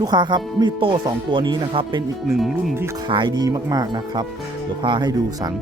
ลูกค้าครับมีดโต้สองตัวนี้นะครับเป็นอีกหนึ่งรุ่นที่ขายดีมากๆนะครับ เดี๋ยวพาให้ดูสัน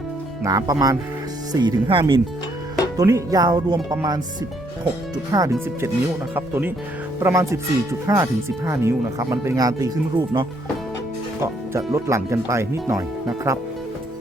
หนาประมาณ 4-5 มิล ตัวนี้ยาวรวมประมาณ 16.5ถึง17 นิ้วนะครับตัวนี้ประมาณ 14.5ถึง15 นิ้วนะครับมันเป็นงานตีขึ้นรูปเนาะก็จะลดหลั่นกันไปนิดหน่อยนะครับ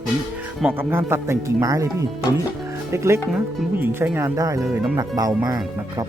ตัวนี้เหมาะกับงานตัดแต่งกิ่งไม้เลยพี่ตัวนี้เล็กๆนะคุณผู้หญิงใช้งานได้เลย น้ำหนักเบามากนะครับ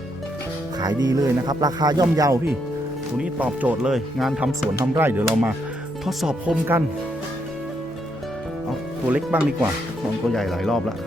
ขายดีเลยนะครับ ราคาย่อมเยาพี่ ตัวนี้ตอบโจทย์เลย งานทำสวนทำไร่เดี๋ยวเรามา ทดสอบคมกัน เอาตัวเล็กบ้างดีกว่าลองตัวใหญ่หลายรอบแล้ว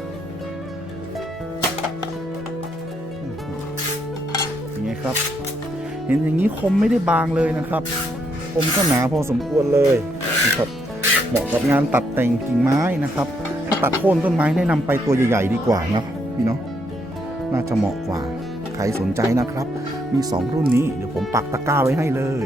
อย่างนี้ครับ เห็นอย่างนี้คมไม่ได้บางเลยนะครับ คมก็หนาพอสมควรเลยนะครับเหมาะกับงานตัดแต่งกิ่งไม้นะครับ ถ้าตัดโค่นต้นไม้แนะนำไปตัวใหญ่ ๆ ดีกว่าเนาะพี่เนาะน่าจะเหมาะกว่า ใครสนใจนะครับ มี 2 รุ่นนี้เดี๋ยวผมปักตะกร้าไว้ให้เลย